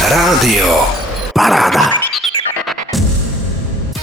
Rádio Paráda.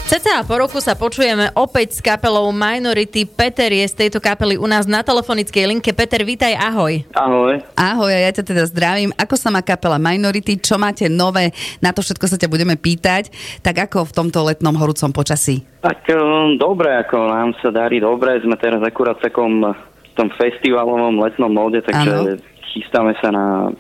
Cca po roku sa počujeme opäť s kapelou Minority. Peter je z tejto kapely u nás na telefonickej linke. Peter, vítaj, ahoj. Ahoj. Ahoj, ja ťa teda zdravím. Ako sa má kapela Minority? Čo máte nové? Na to všetko sa ťa budeme pýtať. Tak ako v tomto letnom horúcom počasí? Tak um, dobre, ako nám sa darí dobre. Sme teraz akurát v takom v tom festivalovom letnom móde, takže ano. chystáme sa na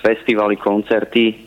festivaly, koncerty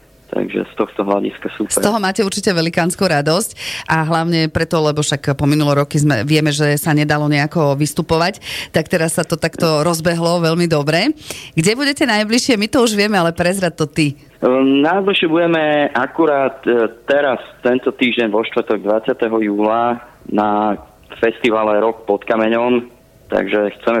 Takže z tohto hľadiska super. Z toho máte určite velikánsku radosť a hlavne preto, lebo však po minulé roky sme, vieme, že sa nedalo nejako vystupovať, tak teraz sa to takto rozbehlo veľmi dobre. Kde budete najbližšie? My to už vieme, ale prezrad to ty. Ehm, najbližšie budeme akurát e, teraz, tento týždeň vo štvrtok 20. júla na festivale Rok pod kameňom, takže chceme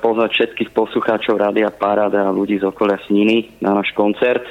pozvať všetkých poslucháčov Rádia Paráda a ľudí z okolia Sniny na náš koncert.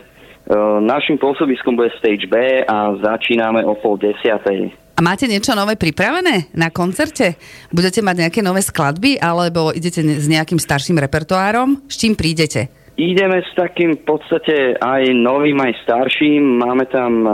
Ehm, našim pôsobiskom bude Stage B a začíname o pol desiatej. A máte niečo nové pripravené na koncerte? Budete mať nejaké nové skladby alebo idete s nejakým starším repertoárom? S čím prídete? Ideme s takým v podstate aj novým, aj starším. Máme tam,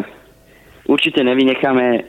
určite nevynecháme e,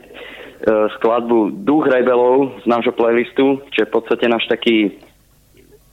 skladbu Duch rebelov z nášho playlistu, čo je v podstate náš taký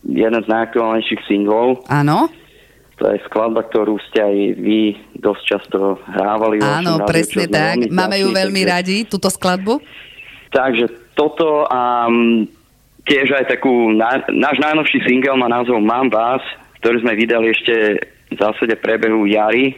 jeden z najaktuálnejších singlov. Áno. To je skladba, ktorú ste aj vy dosť často hrávali. Áno, rádiu, presne tak. Máme ju veľmi takže... radi, túto skladbu. Takže toto a um, tiež aj takú, na, náš najnovší single má názov Mám vás, ktorý sme vydali ešte v zásade prebehu jary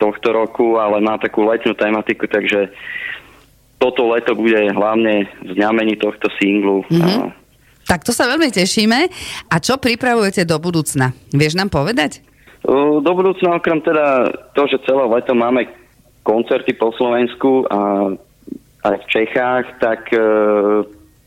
tohto roku, ale má takú letnú tematiku, takže toto leto bude hlavne v znamení tohto singlu. Mm-hmm. A... Tak to sa veľmi tešíme. A čo pripravujete do budúcna? Vieš nám povedať? Do budúcna okrem teda to, že celé leto máme koncerty po Slovensku a aj v Čechách, tak e,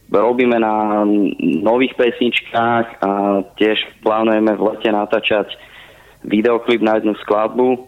robíme na nových pesničkách a tiež plánujeme v lete natáčať videoklip na jednu skladbu,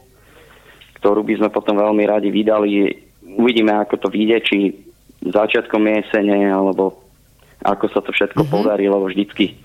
ktorú by sme potom veľmi radi vydali. Uvidíme, ako to vyjde, či začiatkom jesene, alebo ako sa to všetko mm-hmm. podarí, lebo vždycky,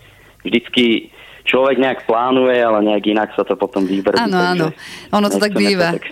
vždycky človek nejak plánuje, ale nejak inak sa to potom vybrdí. Áno, áno, ono to tak býva. tak...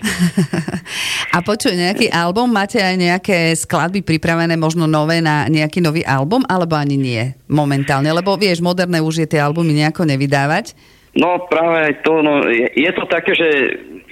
A počuj, nejaký album, máte aj nejaké skladby pripravené, možno nové na nejaký nový album, alebo ani nie momentálne? Lebo vieš, moderné už je tie albumy nejako nevydávať. No práve to, no, je, je to také, že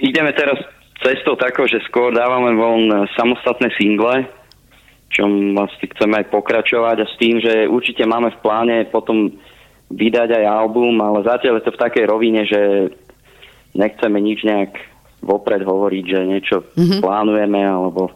ideme teraz cestou tako, že skôr dávame von samostatné single, čom vlastne chceme aj pokračovať a s tým, že určite máme v pláne potom vydať aj album, ale zatiaľ je to v takej rovine, že nechceme nič nejak vopred hovoriť, že niečo mm-hmm. plánujeme alebo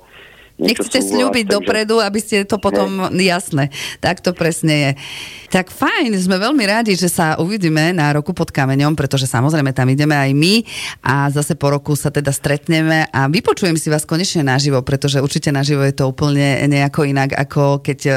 Nechcete slúbiť takže... dopredu, aby ste to potom, ne. jasné, tak to presne je. Tak fajn, sme veľmi radi, že sa uvidíme na roku pod kameňom, pretože samozrejme tam ideme aj my a zase po roku sa teda stretneme a vypočujem si vás konečne naživo, pretože určite naživo je to úplne nejako inak, ako keď eh,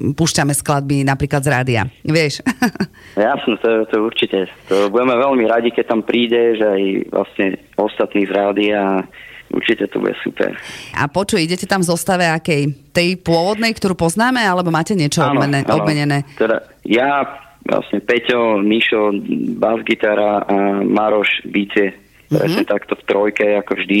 púšťame skladby napríklad z rádia. Vieš? Jasné, to, to určite. To budeme veľmi radi, keď tam príde, že aj vlastne ostatní z rádia určite to bude super. A počuj, idete tam v zostave akej? Tej pôvodnej, ktorú poznáme, alebo máte niečo áno, obmené, áno. obmenené? Teda ja, vlastne Peťo, Mišo, bas-gitara a Maroš, bicie. Presne mm-hmm. takto v trojke, ako vždy.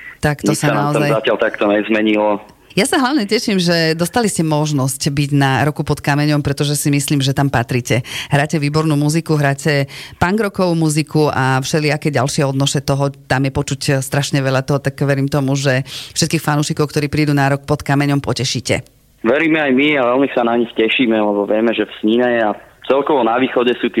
Tak to Nič sa naozaj... Tam zatiaľ takto nezmenilo. Ja sa hlavne teším, že dostali ste možnosť byť na roku pod kameňom, pretože si myslím, že tam patríte. Hráte výbornú muziku, hráte punkrokovú muziku a všelijaké ďalšie odnoše toho. Tam je počuť strašne veľa toho, tak verím tomu, že všetkých fanúšikov, ktorí prídu na rok pod kameňom, potešíte. Veríme aj my a veľmi sa na nich tešíme, lebo vieme, že v Snine a celkovo na východe sú tí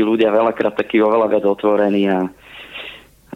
ľudia veľakrát takí oveľa viac otvorení a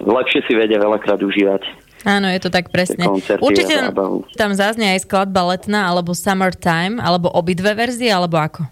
lepšie si vedia veľakrát užívať. Áno, je to tak presne. Určite tam zaznie aj skladba letná, alebo summertime, alebo obidve verzie, alebo ako?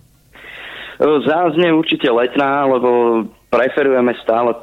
Záznie určite letná, lebo preferujeme stále, e,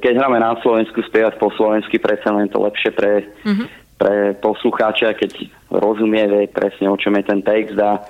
keď hráme na Slovensku, spievať po slovensky, predsa len to lepšie pre, uh-huh. pre poslucháča, keď rozumie, vie presne, o čom je ten text a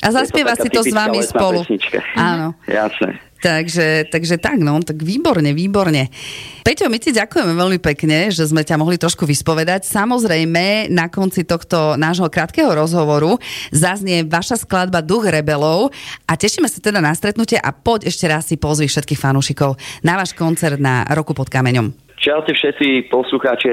a zaspieva si to s vami spolu. Pesnička. Áno. Jasné. Takže, takže tak, no, tak výborne, výborne. Peťo, my ti ďakujeme veľmi pekne, že sme ťa mohli trošku vyspovedať. Samozrejme, na konci tohto nášho krátkeho rozhovoru zaznie vaša skladba Duch rebelov a tešíme sa teda na stretnutie a poď ešte raz si pozvi všetkých fanúšikov na váš koncert na Roku pod kameňom. Čaute všetci poslucháči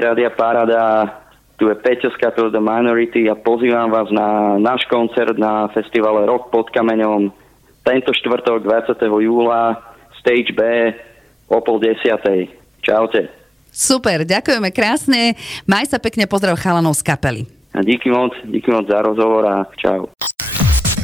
Rádia Parada, tu je Peťo z kapel The Minority a pozývam vás na náš koncert na festivale Rock pod kameňom tento štvrtok 20. júla, Stage B o pol desiatej. Čaute. Super, ďakujeme krásne. Maj sa pekne, pozdrav chalanov z kapely. A díky moc, díky moc za rozhovor a čau.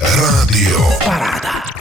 Rádio Paráda.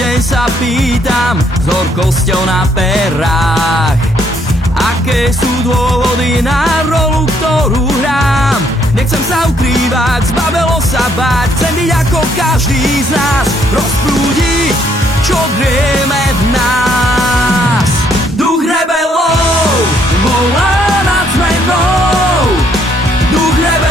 Deň sa pýtam s horkosťou na perách. Aké sú dôvody na rolu, ktorú hrám? Nechcem sa ukrývať, zbavelo sa báť Chcem byť ako každý z nás. Rozprúdiť, čo drieme v nás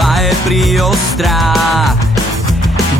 doba je priostrá.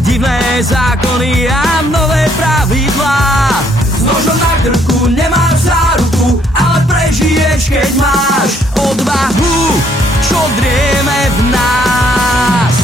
Divné zákony a nové pravidlá. S nožom na krku nemáš záruku Ale prežiješ, keď máš odvahu. Čo drieme v nás